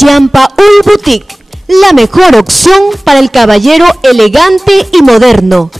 Yampaul Boutique, la mejor opción para el caballero elegante y moderno.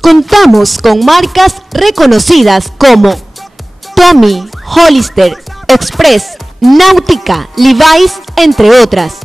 Contamos con marcas reconocidas como Tommy, Hollister, Express, Náutica, Levi's, entre otras.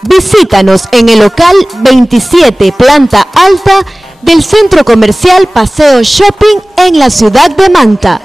Visítanos en el local 27, planta alta del Centro Comercial Paseo Shopping en la ciudad de Manta.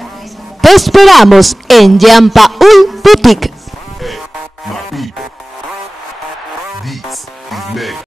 Te esperamos en Yampaul Boutique. beats we've made.